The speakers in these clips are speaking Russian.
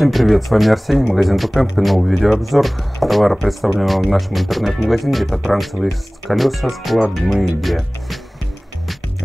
Всем привет, с вами Арсений, магазин Тукэмп и новый видеообзор товара, представленного в нашем интернет-магазине. Это трансовые колеса складные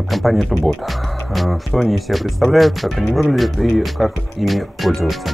компании Тубот. А, что они из себя представляют, как они выглядят и как ими пользоваться.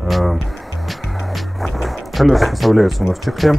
А, колеса поставляются у нас в чехле.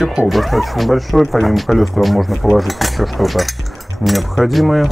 Чехол достаточно большой, помимо колес туда можно положить еще что-то необходимое.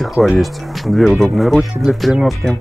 Чехла есть две удобные ручки для переноски.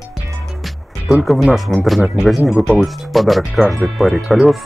Только в нашем интернет-магазине вы получите в подарок каждой паре колес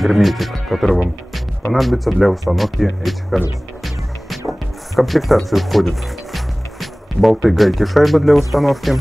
герметик, который вам понадобится для установки этих колес. В комплектацию входят болты, гайки, шайбы для установки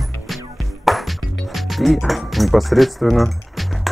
и непосредственно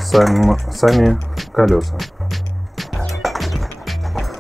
сами, сами колеса.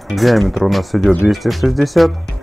Диаметр у нас идет 260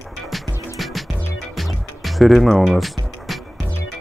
ширина у нас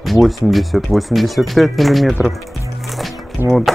80-85 миллиметров. Вот.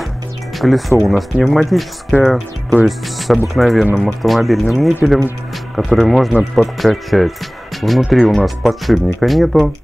Колесо у нас пневматическое, то есть с обыкновенным автомобильным ниппелем, который можно подкачать. Внутри у нас подшипника нету.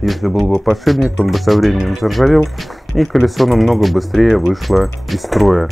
Если был бы подшипник, он бы со временем заржавел, и колесо намного быстрее вышло из строя.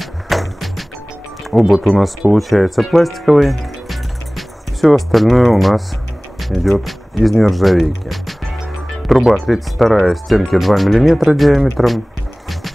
Обод у нас получается пластиковый. Все остальное у нас идет из нержавейки. Труба 32 стенки 2 мм диаметром.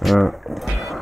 Э,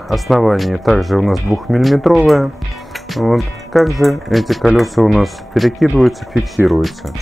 основание также у нас 2 миллиметровое. Вот. Как же эти колеса у нас перекидываются, фиксируются.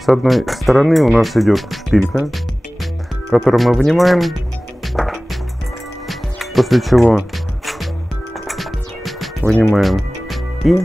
С одной стороны у нас идет шпилька, которую мы вынимаем, после чего вынимаем и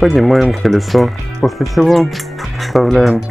поднимаем колесо, после чего вставляем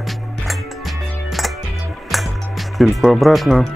шпильку обратно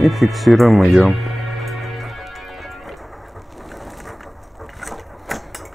и фиксируем ее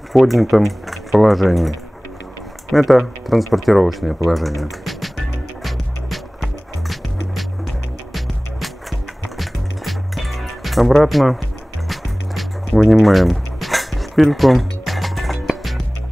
в поднятом положении. Это транспортировочное положение. Обратно вынимаем шпильку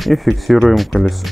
и фиксируем колесо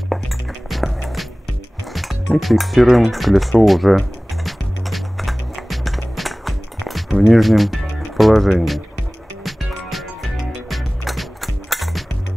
и фиксируем колесо уже в нижнем положении.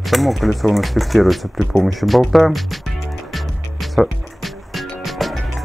Само колесо у нас фиксируется при помощи болта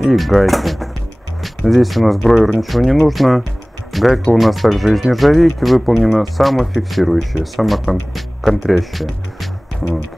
и гайки. Здесь у нас броер ничего не нужно. Гайка у нас также из нержавейки выполнена, самофиксирующая, самоконтрящая. Вот.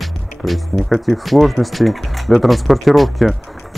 То есть никаких сложностей. Для транспортировки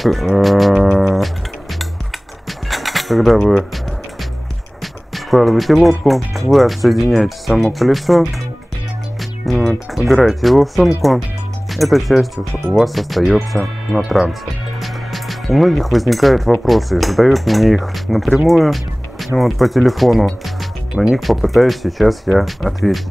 Э, когда вы складываете лодку, вы отсоединяете само колесо, вот, убираете его в сумку, эта часть у вас остается на трансе. У многих возникают вопросы, задают мне их напрямую вот, по телефону, на них попытаюсь сейчас я ответить.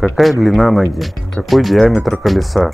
Какая длина ноги, какой диаметр колеса,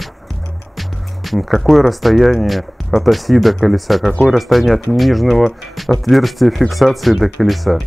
какое расстояние от оси до колеса, какое расстояние от нижнего отверстия фиксации до колеса.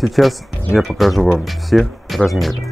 Сейчас я покажу вам все размеры.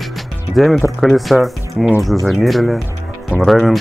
Диаметр колеса мы уже замерили, он равен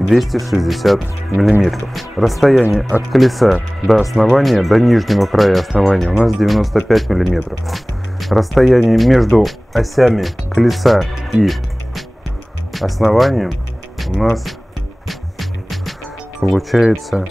260 миллиметров. Расстояние от колеса до основания, до нижнего края основания у нас 95 миллиметров. Расстояние между осями колеса и основанием у нас получается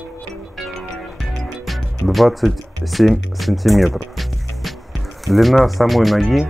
27 сантиметров. Длина самой ноги,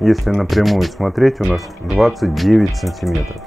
если напрямую смотреть, у нас 29 сантиметров.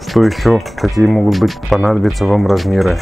Что еще, какие могут быть понадобиться вам размеры?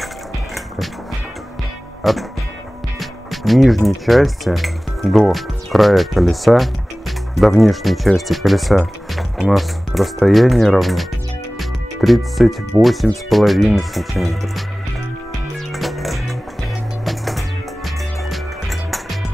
От нижней части до края колеса, до внешней части колеса у нас расстояние равно 38 с половиной сантиметров.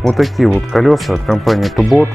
Вот такие вот колеса от компании Tubot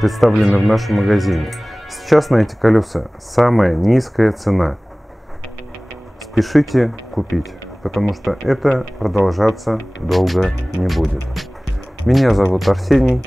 представлены в нашем магазине. Сейчас на эти колеса самая низкая цена. Спешите купить, потому что это продолжаться долго не будет. Меня зовут Арсений.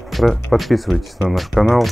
Подписывайтесь на наш канал.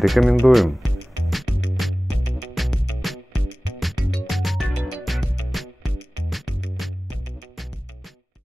Рекомендуем.